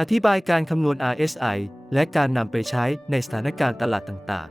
อธิบายการคำนวณ RSI และการนำไปใช้ในสถานการณ์ตลาดต่าง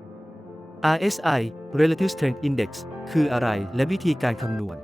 ๆ RSI Relative Strength Index คืออะไรและวิธีการคำนวณ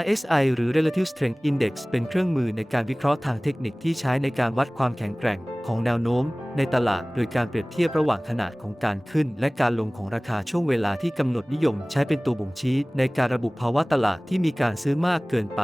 RSI หรือ Relative Strength Index เป็นเครื่องมือในการวิเคราะห์ทางเทคนิคที่ใช้ในการวัดความแข็งแกร่งของแนวโน้ม ในตลาดโดยการเปรียบเทียบระหว่างขนาดของการขึ้น และการลงของราคาช่วงเวลาที่กำหนดนิยมใช้เป็นตัวบ่งชี้ในการระบุภาวะตลาดที่มีการซื้อมากเกินไป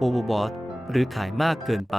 Overbought หรือขายมากเกินไป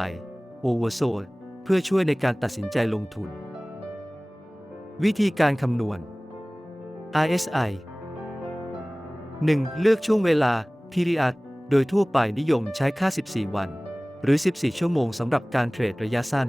Oversold เพื่อช่วยในการตัดสินใจลงทุน วิธีการคำนวณ RSI 1. เลือกช่วงเวลา period โดยทั่วไปนิยมใช้ค่า 14 วัน หรือ 14 ชั่วโมงสำหรับการเทรดระยะสั้น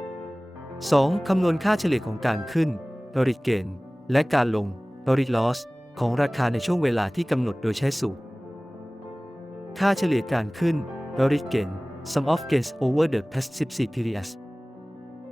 2. คำนวณค่าเฉลี่ยของการขึ้น Doric Gain และการลง Doric Loss ของราคาในช่วงเวลาที่กำหนดโดยใช้สูตร ค่าเฉลี่ยการขึ้น Doric Gain Sum of Gains over the past 14 periods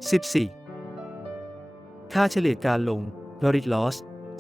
14. ค่าเฉลี่ยการลง Doric Loss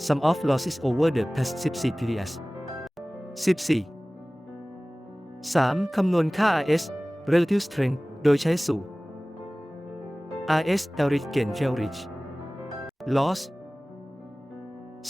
Sum of Losses over the past 14 periods 14. 3. คำนวณค่า RS Relative Strength โดยใช้สูตร RS Average Gain Average Loss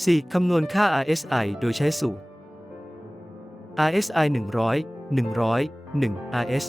4. คำนวณค่า RSI โดยใช้สูตร RSI 100 100 1 RS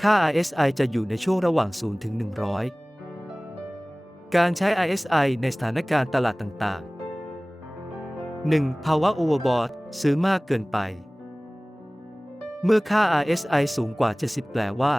ค่า RSI จะอยู่ในช่วงระหว่าง 0 ถึง 100 การใช้ RSI ในสถานการณ์ตลาดต่างๆ 1. ภาวะ Overbought ซื้อมากเกินไป เมื่อค่า RSI สูงกว่า 70 แปลว่า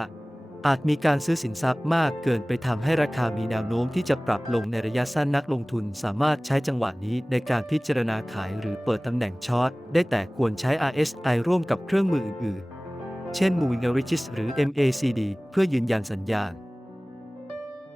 อาจมีการซื้อสินทรัพย์มากเกินไปทำให้ราคามีแนวโน้มที่จะปรับลงในระยะสั้นนักลงทุนสามารถใช้จังหวะนี้ในการพิจารณาขายหรือเปิดตำแหน่งช็อตได้แต่ควรใช้ RSI ร่วมกับเครื่องมืออื่นๆ เช่น Moving Averages หรือ MACD เพื่อยืนยันสัญญาณ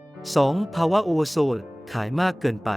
2. ภาวะ Oversold ขายมากเกินไป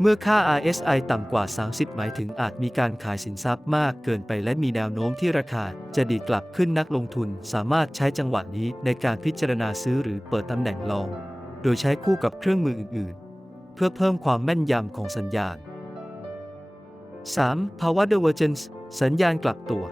เมื่อค่า RSI ต่ำกว่า 30 หมายถึงอาจมีการขายสินทรัพย์มากเกินไปและมีแนวโน้มที่ราคา จะดีดกลับขึ้นนักลงทุนสามารถใช้จังหวะนี้ในการพิจารณาซื้อหรือเปิดตำแหน่งลอง โดยใช้คู่กับเครื่องมืออื่นๆ เพื่อเพิ่มความแม่นยำของสัญญาณ 3. ภาวะ Divergence สัญญาณกลับตัว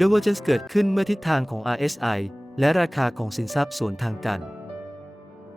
Divergence เกิดขึ้นเมื่อทิศทางของ RSI และราคาของสินทรัพย์สวนทางกัน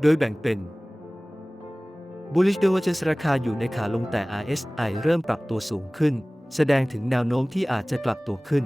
โดยแบ่งเป็น Bullish Divergence ราคาอยู่ในขาลงแต่ RSI เริ่มปรับตัวสูงขึ้น แสดงถึงแนวโน้มที่อาจจะกลับตัวขึ้น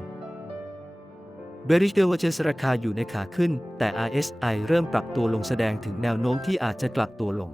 Bearish Divergence ราคาอยู่ในขาขึ้น แต่ RSI เริ่มปรับตัวลงแสดงถึงแนวโน้มที่อาจจะกลับตัวลง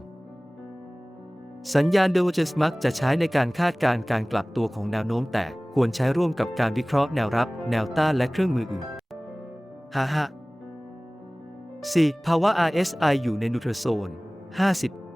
สัญญาณ Divergence มักจะใช้ในการคาดการณ์การกลับตัวของแนวโน้มแต่ควรใช้ร่วมกับการวิเคราะห์แนวรับ แนวต้านและเครื่องมืออื่นฮ่าฮ่า 4. ภาวะ RSI อยู่ใน Neutral Zone 50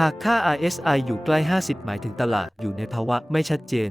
หากค่า RSI อยู่ใกล้ 50 หมายถึงตลาดอยู่ในภาวะไม่ชัดเจน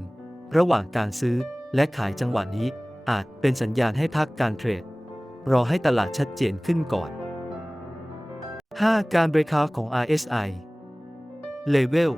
ระหว่างการซื้อและขายจังหวะนี้ อาจเป็นสัญญาณให้พักการเทรด รอให้ตลาดชัดเจนขึ้นก่อน 5. การ breakout ของ RSI Level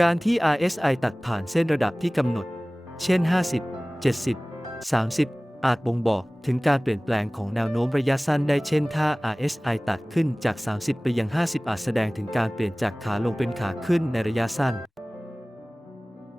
การที่ RSI ตัดผ่านเส้นระดับที่กำหนด เช่น 50 70 30 อาจบ่งบอกถึงการเปลี่ยนแปลงของแนวโน้มระยะสั้นได้เช่นถ้า RSI ตัดขึ้นจาก 30 ไปยัง 50 อาจแสดงถึงการเปลี่ยนจากขาลงเป็นขาขึ้นในระยะสั้น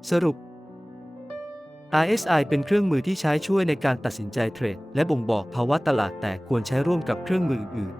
สรุป RSI เป็นเครื่องมือที่ใช้ช่วยในการตัดสินใจเทรด และบ่งบอกภาวะตลาดแต่ควรใช้ร่วมกับเครื่องมืออื่น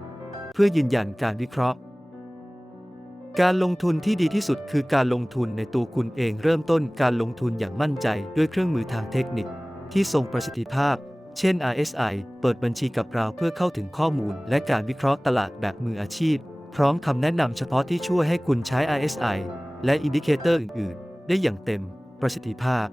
เพื่อยืนยันการวิเคราะห์ การลงทุนที่ดีที่สุดคือการลงทุนในตัวคุณเองเริ่มต้นการลงทุนอย่างมั่นใจด้วยเครื่องมือทางเทคนิคที่ทรงประสิทธิภาพ เช่น RSI เปิดบัญชีกับเราเพื่อเข้าถึงข้อมูล และการวิเคราะห์ตลาดแบบมืออาชีพ พร้อมคำแนะนำเฉพาะที่ช่วยให้คุณใช้ RSI และอินดิเคเตอร์อื่น ๆ ได้อย่างเต็มประสิทธิภาพ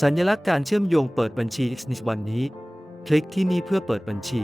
สัญลักษณ์การเชื่อมโยงเปิดบัญชี x n i s วันนี้ คลิกที่นี่เพื่อเปิดบัญชี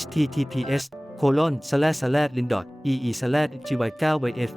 https colon slash slash lin ee slash gy 9 yf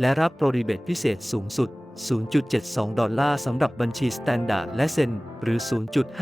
และรับโปรริเบตพิเศษสูงสุด 0.72 ดอลลาร์สำหรับบัญชี Standard และเซนหรือ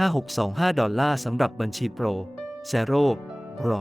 0.5625 ดอลลาร์สำหรับบัญชี Pro Zero Pro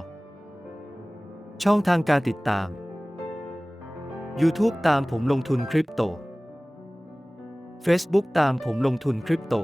ช่องทางการติดตาม YouTube ตามผมลงทุนคริปโต Facebook ตามผมลงทุนคริปโต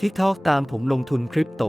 TikTok ตามผมลงทุนคริปโต